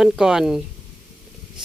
วันก่อน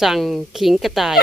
สั่งขิงกระต่าย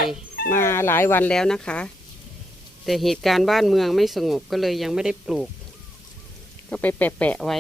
มาหลายวันแล้วนะคะ แต่เหตุการณ์บ้านเมืองไม่สงบก็เลยยังไม่ได้ปลูก ก็ไปแปะๆไว้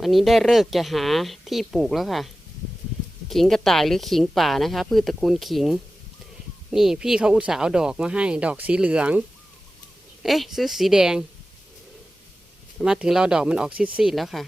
วันนี้ได้เลิกจะหาที่ปลูกแล้วค่ะ ขิงกระต่ายหรือขิงป่านะคะ พืชตระกูลขิง นี่พี่เขาอุตส่าห์เอาดอกมาให้ ดอกสีเหลือง เอ๊ะ ซื้อสีแดง มาถึงเราดอกมันออกซีดๆแล้วค่ะ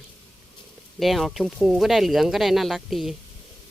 แดงออกชมพูก็ได้เหลืองก็ได้น่ารักดี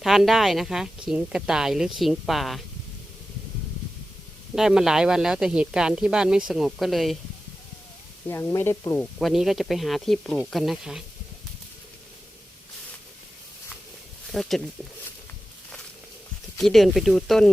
ทานได้นะคะ ขิงกระต่ายหรือขิงป่า ได้มาหลายวันแล้วแต่เหตุการณ์ที่บ้านไม่สงบก็เลย ยังไม่ได้ปลูก วันนี้ก็จะไปหาที่ปลูกกันนะคะ ก็จะตะกี้เดินไปดูต้น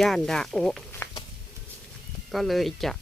ย่านดาโอก็เลยจะ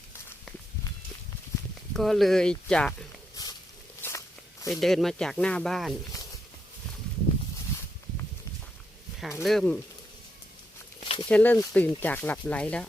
ก็เลยจะ ไปเดินมาจากหน้าบ้าน ค่ะ เริ่มดิฉันเริ่มตื่นจากหลับไหลแล้ว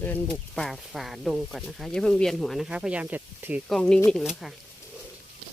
เดินบุกป่าฝ่าดงก่อนนะคะอย่าเพิ่งเวียนหัวนะคะ พยายามจะถือกล้องนิ่งๆแล้วค่ะ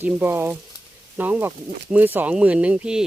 กิมบอลน้องบอกมือสองหมื่นหนึ่งพี่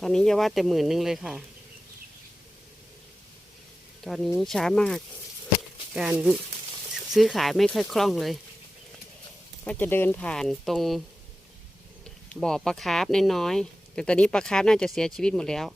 ตอนนี้อย่าว่าแต่หมื่นหนึ่งเลยค่ะ ตอนนี้ช้ามาก การซื้อขายไม่ค่อยคล่องเลย ก็จะเดินผ่านตรงบ่อปลาคาร์ฟน้อยๆ แต่ตอนนี้ปลาคาร์ฟน่าจะเสียชีวิตหมดแล้ว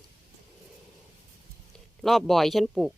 รอบบ่อยฉันปลูก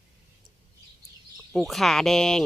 ปลูกขาแดง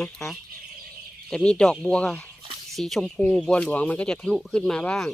นะคะ แต่มีดอกบัวสีชมพูบัวหลวงมันก็จะทะลุขึ้นมาบ้าง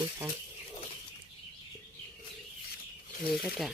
นะคะนนี้ก็จะ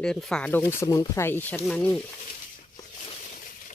เดินฝ่าดงสมุนไพรอีกชั้นมานี่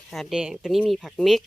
ขาแดงตัวนี้มีผักเม็ก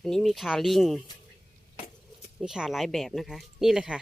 อันนี้มีขาลิง มีขาหลายแบบนะคะ นี่เลยค่ะ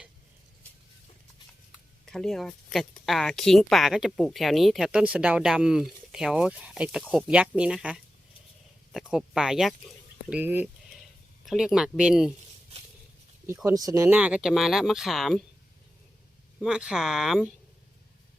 เขาเรียกว่ากระอ่าขิงป่าก็จะปลูกแถวนี้ แถวต้นสะเดาดำแถวไอ้ตะขบยักษ์นี่นะคะ ตะขบป่ายักษ์หรือเขาเรียกหมากเบน อีกคนเสนอหน้าก็จะมาแล้วมะขาม มะขาม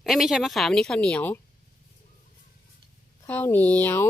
เอ้ยไม่ใช่มะขามอันนี้ข้าวเหนียว ข้าวเหนียว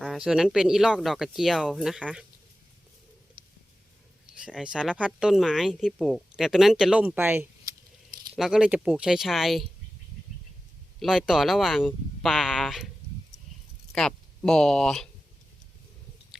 อ่าส่วนนั้นเป็นอีลอกดอกกระเจียวนะคะสารพัดต้นไม้ที่ปลูก แต่ตัวนั้นจะล่มไป เราก็เลยจะปลูกชายชายๆรอยต่อระหว่างป่ากับบ่อ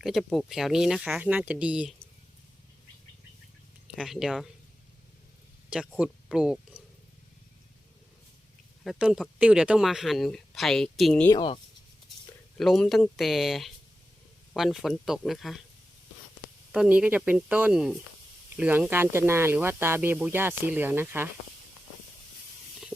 ก็จะปลูกแถวนี้นะคะ น่าจะดีค่ะเดี๋ยว จะขุดปลูก แล้วต้นผักติ้วเดี๋ยวต้องมาหั่นไผ่กิ่งนี้ออก ล้มตั้งแต่วันฝนตกนะคะ ต้นนี้ก็จะเป็นต้นเหลืองการจนาหรือว่าตาเบบูย่าสีเหลืองนะคะ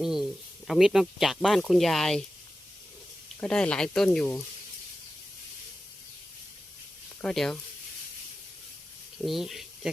นี่เอามิดมาจากบ้านคุณยาย ก็ได้หลายต้นอยู่ ก็เดี๋ยว นี้จะ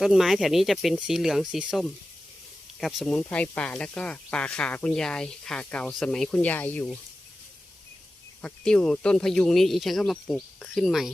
ต้นไม้แถวนี้จะเป็นสีเหลืองสีส้ม กับสมุนไพรป่าแล้วก็ป่าขาคุณยายขาเก่าสมัยคุณยายอยู่ ผักติ้วต้นพยุงนี้อีฉันก็มาปลูกขึ้นใหม่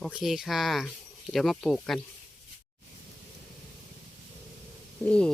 โอเคค่ะ เดี๋ยวมาปลูกกัน นี่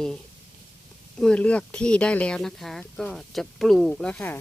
เมื่อเลือกที่ได้แล้วนะคะ ก็จะปลูกแล้วค่ะ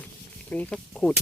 อันนี้ก็ขุด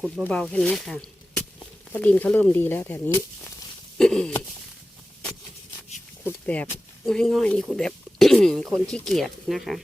ขุดเบาๆแค่นี้ค่ะเพราะดินเขาเริ่มดีแล้วแถวนี้ ขุดแบบง่ายๆนี่ขุดแบบ คนขี้เกียจนะคะ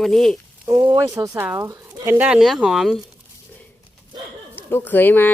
วันนี้ โอ้ยสาวๆแพนด้าเนื้อหอม ลูกเขยมา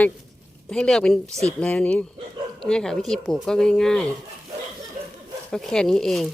ให้เลือกเป็นสิบเลยวันนี้นี่ค่ะ วิธีปลูกก็ง่ายๆ ก็แค่นี้เอง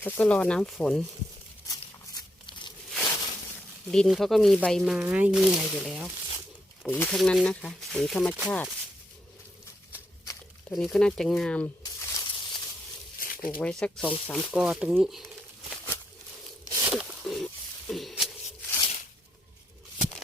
แล้วก็รอน้ำฝน ดินเขาก็มีใบไม้ มีอะไรอยู่แล้ว ปุ๋ยทั้งนั้นนะคะ ปุ๋ยธรรมชาติ ตัวนี้ก็น่าจะงาม ปลูกไว้สักสองสามกอตรงนี้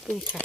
นี่ค่ะ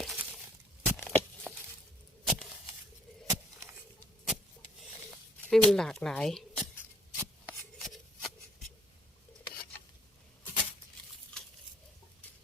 ให้มันหลากหลาย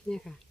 เนี่ยค่ะ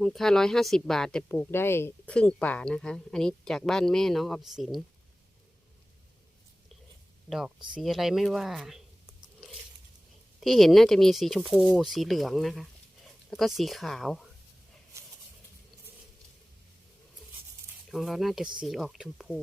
มูลค่าร้อยห้าสิบบาท แต่ปลูกได้ครึ่งป่านะคะ อันนี้จากบ้านแม่น้องออมสิน ดอกสีอะไรไม่ว่า ที่เห็นน่าจะมีสีชมพูสีเหลืองนะคะ แล้วก็สีขาว ของเราน่าจะสีออกชมพู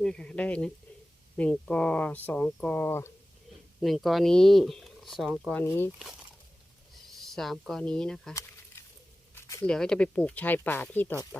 นี่ค่ะได้นะหนึ่งกอสองกอหนึ่งกอนี้สองกอนี้ สามกอนี้นะคะที่เหลือก็จะไปปลูกชายป่าที่ต่อไป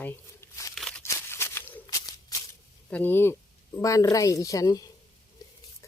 ตอนนี้บ้านไร่อีฉัน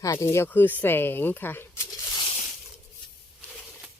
ขาดอย่างเดียวคือแสงค่ะ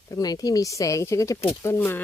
ตรงไหนที่มีแสงฉันก็จะปลูกต้นไม้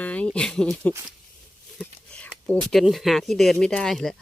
ปลูกจนหาที่เดินไม่ได้เลย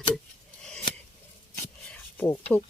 ปลูกทุก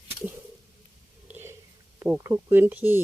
ปลูกทุกพื้นที่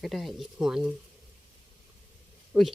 ก็ได้อีกหัวนึง อุ้ย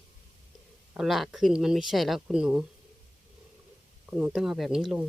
เอาลากขึ้นมันไม่ใช่แล้วคุณหนู คุณหนูต้องเอาแบบนี้ลง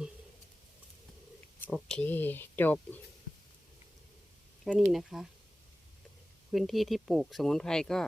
โอเค จบ ก็นี่นะคะ พื้นที่ที่ปลูกสมุนไพรก็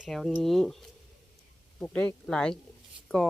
แถวนี้ปลูกได้หลายกอ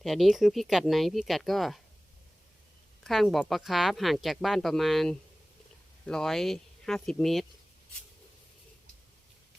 แถวนี้คือพิกัดไหนพิกัดก็ ข้างบ่อปลาคาร์ฟห่างจากบ้านประมาณร้อยห้าสิบเมตร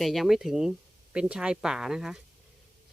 แต่ยังไม่ถึงเป็นชายป่านะคะ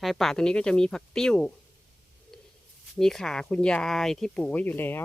ชายป่าตรงนี้ก็จะมีผักติ้ว มีขาคุณยายที่ปลูกไว้อยู่แล้ว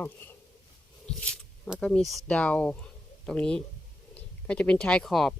แล้วก็มีสเดาตรงนี้ ก็จะเป็นชายขอบ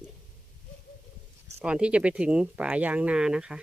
ก่อนที่จะไปถึงป่ายางนานะคะ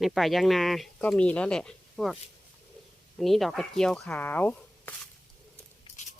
ในป่ายางนาก็มีแล้วแหละ พวก อันนี้ดอกกระเจียวขาว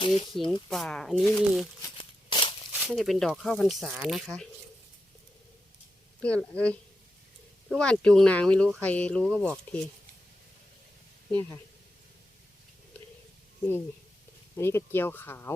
มีขิงป่า อันนี้มีน่าจะเป็นดอกข้าวพรรษานะคะ เพื่อเอ้ยเพื่อว่านจูงนางไม่รู้ใครรู้ก็บอกที เนี่ยค่ะนี่อันนี้กระเจียวขาว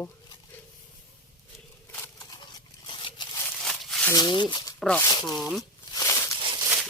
อันนี้เปราะหอม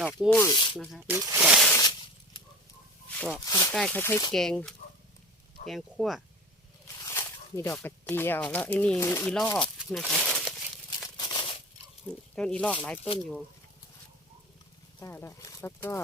ดอกม่วงนะคะนี่เปราะเปราะทางใต้เขาใช้แกง แกงขั่ว มีดอกกระเจียว แล้วไอ้นี่มีอีลอกนะคะ ต้นอีลอกหลายต้นอยู่ ได้แล้ว แล้วก็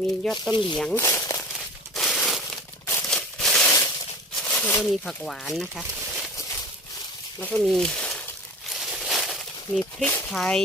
มียอดต้นเหลียง แล้วก็มีผักหวานนะคะ แล้วก็มี มีพริกไทย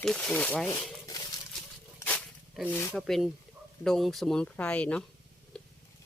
ที่ปลูกไว้ตรงนี้ก็เป็นดงสมุนไพรเนาะ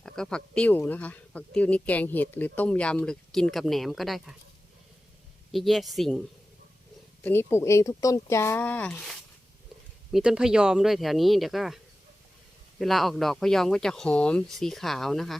แล้วก็ผักติ้วนะคะ ผักติ้วนี่แกงเห็ดหรือต้มยำหรือกินกับแหนมก็ได้ค่ะเยอะแยะสิ่ง ตัวนี้ปลูกเองทุกต้นจ้า มีต้นพยอมด้วยแถวนี้ เดี๋ยวก็ เวลาออกดอกพยอมก็จะหอมสีขาวนะคะ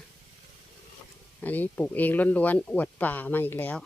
อันนี้ปลูกเองล้วนๆอวดป่ามาอีกแล้ว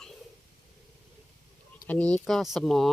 อันนี้ก็สมอ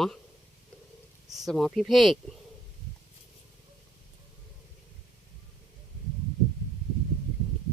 สมอพิเภก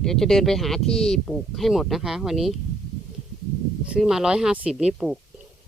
เดี๋ยวจะเดินไปหาที่ปลูกให้หมดนะคะ วันนี้ ซื้อมาร้อยห้าสิบนี่ปลูก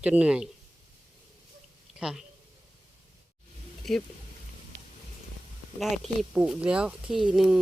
จนเหนื่อย ค่ะที่ได้ที่ปลูกแล้วที่หนึ่ง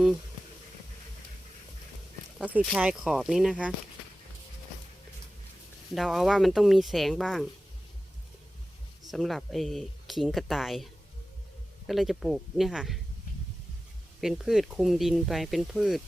ก็คือชายขอบนี้นะคะเดาเอาว่ามันต้องมีแสงบ้างสำหรับไอ้ขิงกระต่าย ก็เลยจะปลูกเนี่ยค่ะ เป็นพืชคุมดินไปเป็นพืช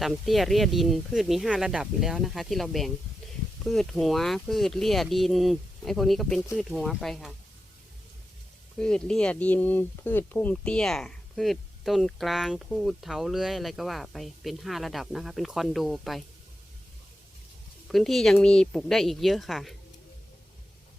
ต่ำเตี้ยเรียดิน พืชมีห้าระดับแล้วนะคะ ที่เราแบ่งพืชหัวพืชเลี่ยดิน ไอ้พวกนี้ก็เป็นพืชหัวไปค่ะ พืชเลี่ยดิน พืชพุ่มเตี้ย พืชต้นกลางพืชเถาเลื้อยอะไรก็ว่าไปเป็นห้าระดับนะคะ เป็นคอนโดไป พื้นที่ยังมีปลูกได้อีกเยอะค่ะ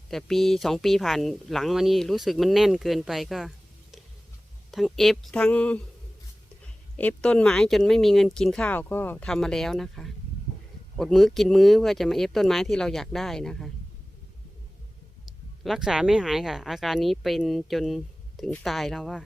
แต่ปีสองปีผ่านหลังมานี่รู้สึกมันแน่นเกินไปก็ ทั้งเอฟทั้งเอฟต้นไม้จนไม่มีเงินกินข้าวก็ทำมาแล้วนะคะ อดมื้อกินมื้อเพื่อจะมาเอฟต้นไม้ที่เราอยากได้นะคะ รักษาไม่หายค่ะ อาการนี้เป็นจนถึงตายแล้วว่า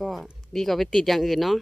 ก็ดีกว่าไปติดอย่างอื่นเนาะ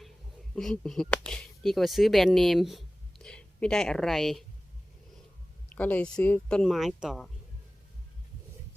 ดีกว่าซื้อแบรนด์เนม ไม่ได้อะไร ก็เลยซื้อต้นไม้ต่อ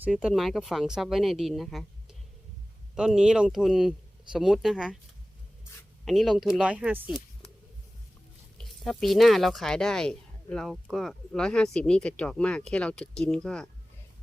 ซื้อต้นไม้ก็ฝังซับไว้ในดินนะคะ ต้นนี้ลงทุนสมมุตินะคะ อันนี้ลงทุนร้อยห้าสิบถ้าปีหน้าเราขายได้ เราก็ร้อยห้าสิบนี่กระจอกมาก แค่เราจะกินก็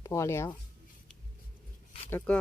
พอแล้ว แล้วก็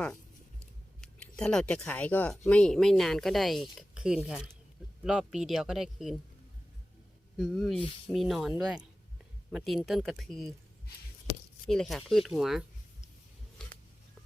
ถ้าเราจะขายก็ไม่ไม่นานก็ได้คืนค่ะ รอบปีเดียวก็ได้คืนมีหนอนด้วย มาตินต้นกระทือ นี่เลยค่ะ พืชหัว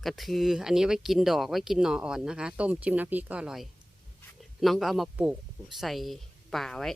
กระทือ อันนี้ไว้กินดอกไว้กินหน่ออ่อนนะคะ ต้มจิ้มน้ำพริกก็อร่อย น้องก็เอามาปลูกใส่ป่าไว้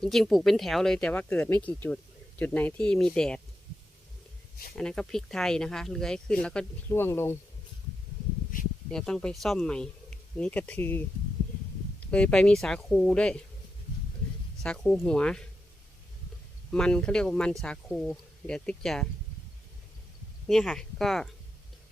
จริงๆ ปลูกเป็นแถวเลย แต่ว่าเกิดไม่กี่จุด จุดไหนที่มีแดด อันนั้นก็พริกไทยนะคะ เลื้อยขึ้นแล้วก็ร่วงลง เดี๋ยวต้องไปซ่อมใหม่ อันนี้กระทือ เลยไปมีสาคูด้วย สาคูหัว มันเขาเรียกว่ามันสาคู เดี๋ยวติ๊กจะเนี่ยค่ะ ก็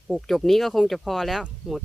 ปลูกจบนี้ก็คงจะพอแล้วหมด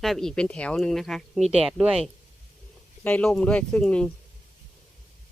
ได้อีกเป็นแถวหนึ่งนะคะ มีแดดด้วย ได้ร่มด้วยครึ่งหนึ่ง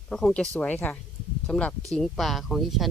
ก็คงจะสวยค่ะสำหรับขิงป่าของอีฉัน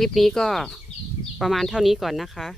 คลิปนี้ก็ประมาณเท่านี้ก่อนนะคะ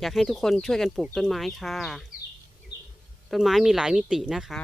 อยากให้ทุกคนช่วยกันปลูกต้นไม้ค่ะ ต้นไม้มีหลายมิตินะคะ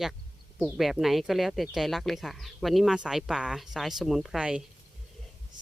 อยากปลูกแบบไหนก็แล้วแต่ใจรักเลยค่ะ วันนี้มาสายป่าสายสมุนไพร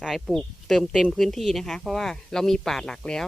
สายปลูกเติมเต็มพื้นที่นะคะ เพราะว่าเรามีป่าหลักแล้ว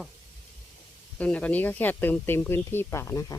ตรงนี้ตอนนี้ก็แค่เติมเต็มพื้นที่ป่านะคะ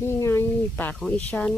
นี่ไงป่าของอีฉัน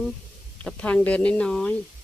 กับทางเดินน้อยๆ